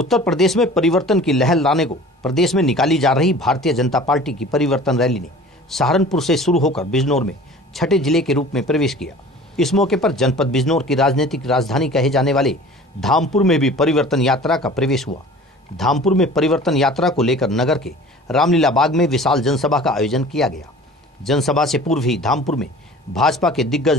उत्तर प्रदेश में परिवर्तन की लहर लाने को प्रदेश में निकाली जा रही भारतीय जनता पार्टी की परिवर्तन रैली ने सहारनपुर से शुरू होकर बिजनौर में छठे ज़िले के रूप में प्रवेश किया। इस मौके पर जनपद बिजनौर की राजनीतिक राजधानी कहे जाने वाले धामपुर में भी परिवर्तन यात्रा का प्रवेश हुआ। धामपुर में परिवर्तन यात्रा को लेकर नगर के रामलीला बाग में विशाल जनसभा का आयोजन किया गया। जनसभा से पूर्व ही धामपुर में भाजपा के दिग्गज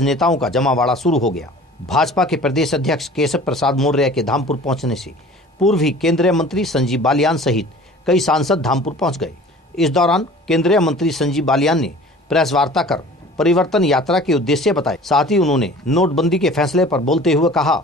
नेताओं का जमावाड़ा शुरू हो गया। भाजपा के प्रदेश अध्यक्ष केशव प्रसाद मौर्य के धामपुर पहुँचने से पूर्व केंद्रीय मंत्री संजीव बालियान सहित कई सांसद धामपुर पहुँच गए। इस दौरान केंद्रीय मंत्री संजीव बालियान ने प्रेस वार्ता कर परिवर्तन यात्रा के उद्देश्य बताए। साथ ही उन्होंने नोटबंदी के फैसले पर बोलते हुए कहा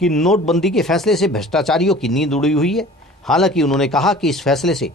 कि नोटबंदी के फैसले से भ्रष्टाचारियों की नींद उड़ी हुई है। हालाँकि उन्होंने कहा कि इस फैसले से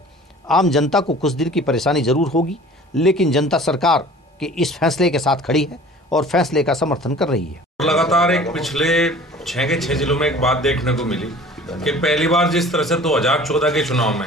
आम जनता को कुछ दिन की परेशानी ज़रूर होगी, लेकिन जनता सरकार के इस फैसले के साथ खड़ी है और फैसले का समर्थन कर रही है। लगातार एक पिछले छह के छह जिलों में एक बात देखने को मिली। कि पहली बार जिस तरह से 2014 के चुनाव में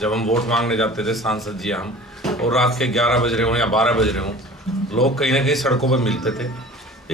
जब हम वोट मांगने जाते थे सांसद जी हम और रात के 11 बज रहे हों या 12 बज रहे हों लोग कहीं ना कहीं सड़कों पर मिलते थे।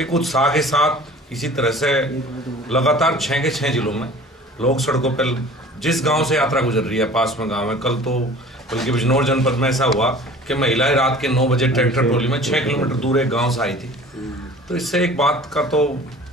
एक उत्साह के साथ इसी तरह से लगातार छह के छह जिलों में लोग सड़कों पर जिस गाँव से यात्रा गुजर रही है पास में गाँव है कल तो बल्कि बिजनौर जनपद में ऐसा हुआ कि महिलाएँ रात के नौ बजे ट्रैक्टर ट्रोली में छः किलोमीटर दूर एक गाँव से आई थी। तो इससे एक बात का तो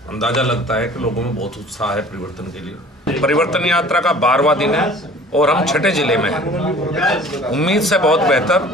अंदाज़ा लगता है कि लोगों में बहुत उत्साह है परिवर्तन के लिए। परिवर्तन यात्रा का बारहवा दिन है और हम छठे ज़िले में हैं। उम्मीद से बहुत बेहतर।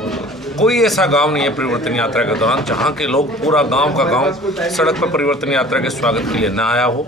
कोई ऐसा गाँव नहीं है परिवर्तन यात्रा के दौरान जहाँ के लोग पूरा गाँव का गाँव सड़क पर परिवर्तन यात्रा के स्वागत के लिए न आया हो।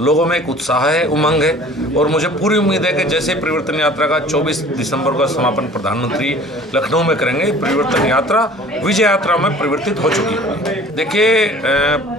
लोगों में एक उत्साह है, उमंग है और मुझे पूरी उम्मीद है कि जैसे परिवर्तन यात्रा का 24 दिसंबर का समापन प्रधानमंत्री लखनऊ में करेंगे, परिवर्तन यात्रा विजय यात्रा में परिवर्तित हो चुकी है। देखिए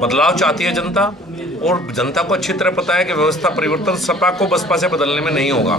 बदलाव चाहती है जनता और जनता को अच्छी तरह पता है कि व्यवस्था परिवर्तन सपा को बसपा से बदलने में नहीं होगा।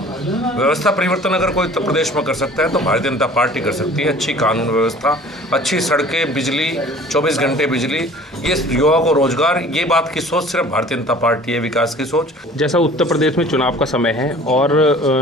व्यवस्था परिवर्तन अगर कोई उत्तर प्रदेश में कर सकता है तो भारतीय जनता पार्टी कर सकती है। अच्छी कानून व्यवस्था अच्छी सड़कें बिजली 24 घंटे बिजली ये युवा को रोज़गार ये बात की सोच सिर्फ़ भारतीय जनता पार्टी है विकास की सोच। जैसा उत्तर प्रदेश में चुनाव का समय है और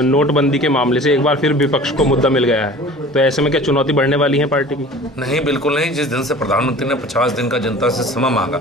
नोटबंदी के मामले से एक बार फिर विपक्ष को मुद्दा मिल गया है तो ऐसे में क्या चुनौती बढ़ने वाली है पार्टी की? नहीं बिल्कुल नहीं। जिस दिन से प्रधानमंत्री ने पचास दिन का जनता से समय मांगा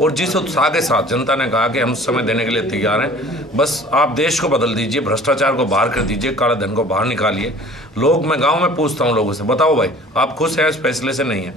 और जिस उत्साह के साथ जनता ने कहा कि हम समय देने के लिए तैयार हैं। बस आप देश को बदल दीजिए, भ्रष्टाचार को बाहर कर दीजिए, काला धन को बाहर निकालिए। लोग, मैं गाँव में पूछता हूँ लोगों से, बताओ भाई, आप खुश हैं, इस फैसले से नहीं है?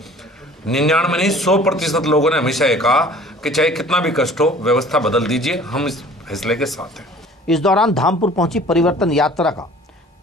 निन्यानवे नहीं, सौ प्रतिशत लोगों ने हमेशा ये कहा कि चाहे कितना भी कष्ट हो, व्यवस्था बदल दीजिए, हम इस फैसले के साथ हैं। इस दौरान धामपुर पहुँची परिवर्तन यात्रा का।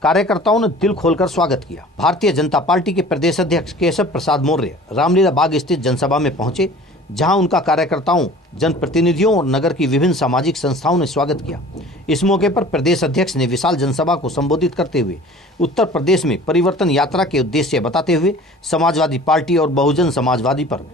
कार्यकर्ताओं ने दिल खोलकर स्वागत किया। भारतीय जनता पार्टी के प्रदेश अध्यक्ष केशव प्रसाद मौर्य रामलीला बाग स्थित जनसभा में पहुँचे। जहाँ उनका कार्यकर्ताओं, जनप्रतिनिधियों और नगर की विभिन्न सामाजिक संस्थाओं ने स्वागत किया। इस मौके पर प्रदेश अध्यक्ष ने विशाल जनसभा को संबोधित करते हुए, उत्तर प्रदेश में परिवर्तन यात्रा के उद्देश्य बताते हुए समाजवादी पार्टी और बहुजन समाजवादी पर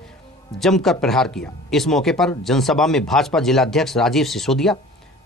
जमकर प्रहार किया। इस मौके पर जनसभा में भाजपा जिलाध्यक्ष राजीव सिसोदिया,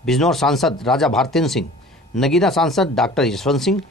बिजनौर सांसद राजा भारतेंद्र सिंह, नगीना सांसद डॉक्टर यशवंत सिंह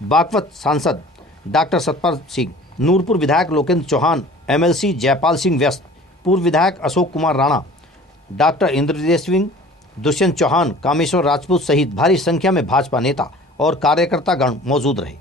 बागवत सांसद डॉक्टर सतपाल सिंह, नूरपुर विधायक लोकेंद्र चौहान, एमएलसी जयपाल सिंह व्यस्त पूर्व विधायक अशोक कुमार राणा डॉक्टर इंद्रदेश सिंह दुष्यंत चौहान कामेश्वर राजपूत सहित भारी संख्या में भाजपा नेता और कार्यकर्ता गण मौजूद रहे।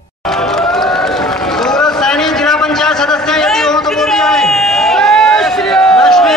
जिला पंचायत सदस्य यदि हो तो लक्ष्मी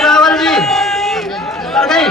रावल जी। कर गई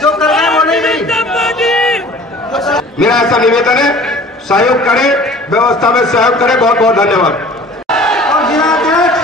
जो कर गए वो नहीं गई मेरा ऐसा निवेदन है सहयोग करें व्यवस्था में सहयोग करें बहुत बहुत धन्यवाद और जिला अध्यक्ष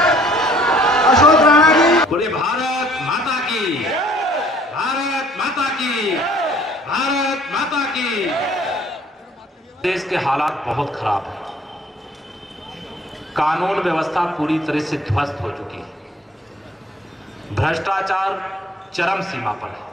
अशोक राणा जी बोले भारत माता की। भारत माता की। भारत माता की। देश के हालात बहुत खराब है। कानून व्यवस्था पूरी तरह से ध्वस्त हो चुकी है। भ्रष्टाचार चरम सीमा पर है।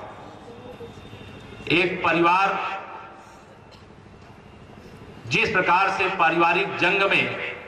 एक परिवार जिस प्रकार से पारिवारिक जंग में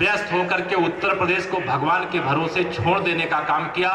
व्यस्त होकर के उत्तर प्रदेश को भगवान के भरोसे छोड़ देने का काम किया।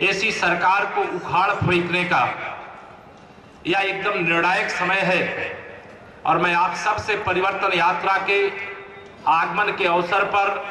ऐसी सरकार को उखाड़ फेंकने का यह एकदम निर्णायक समय है और मैं आप सबसे परिवर्तन यात्रा के आगमन के अवसर पर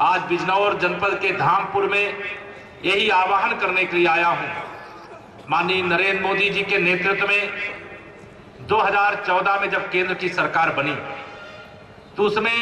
आज बिजनौर जनपद के धामपुर में यही आह्वान करने के लिए आया हूँ। माननीय नरेंद्र मोदी जी के नेतृत्व में 2014 में जब केंद्र की सरकार बनी तो उसमें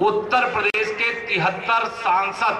उत्तर प्रदेश के तिहत्तर सांसद,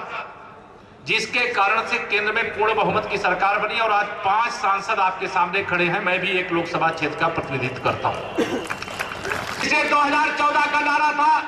जिसके कारण से केंद्र में पूर्ण बहुमत की सरकार बनी और आज पाँच सांसद आपके सामने खड़े हैं। मैं भी एक लोकसभा क्षेत्र का प्रतिनिधित्व करता हूँ। इसे 2014 का नारा था।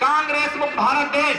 कांग्रेस मुक्त भारत देश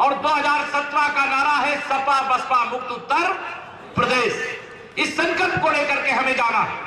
और 2017 का नारा है सपा बसपा मुक्त उत्तर प्रदेश। इस संकल्प को लेकर के हमें जाना है।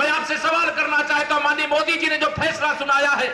मैं आपसे सवाल करना चाहता हूँ, माननीय मोदी जी ने जो फैसला सुनाया है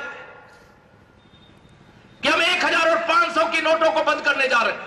कि हम एक हज़ार और पाँच सौ की नोटों को बंद करने जा रहे हैं।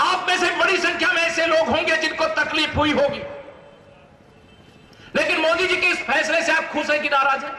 आप में से बड़ी संख्या में ऐसे लोग होंगे जिनको तकलीफ़ हुई होगी। लेकिन मोदी जी के इस फैसले से आप खुश हैं कि नाराज़ हैं?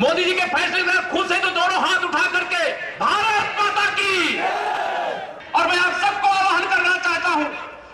मोदी जी के फैसले से आप खुश हैं तो दोनों हाथ उठा करके भारत माता की। और मैं आप सबको आह्वान करना चाहता हूँ,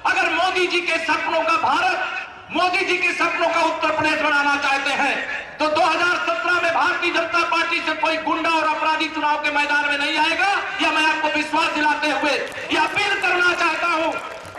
अगर मोदी जी के सपनों का भारत मोदी जी के सपनों का उत्तर प्रदेश बनाना चाहते हैं। तो 2017 में भारतीय जनता पार्टी से कोई गुंडा और अपराधी चुनाव के मैदान में नहीं आएगा, या मैं आपको विश्वास दिलाते हुए यह अपील करना चाहता हूँ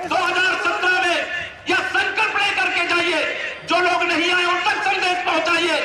2017 में यह संकल्प लेकर के जाइए जो लोग नहीं आए उन तक संदेश पहुंचाइए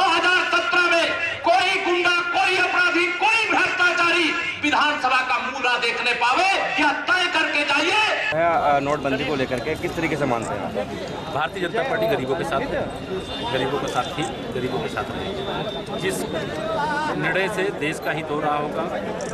2017 में कोई गुंडा कोई अपराधी कोई भ्रष्टाचारी विधानसभा का देखने पावे या तय करके जाइए। नोटबंदी को लेकर के किस तरीके से मानते हैं भारतीय जनता पार्टी गरीबों के साथ गरीबों के साथ थी गरीबों के साथ रहेगी जिस निर्णय से देश का हित हो रहा होगा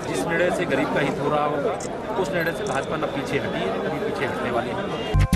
जिस निर्णय से गरीब का हित हो रहा होगा उस निर्णय से भाजपा न पीछे हटी है न कभी पीछे हटने वाली है।